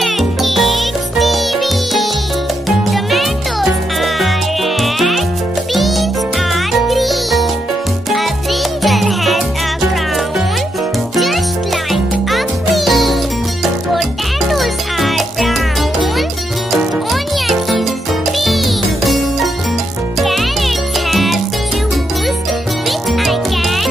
Moleque!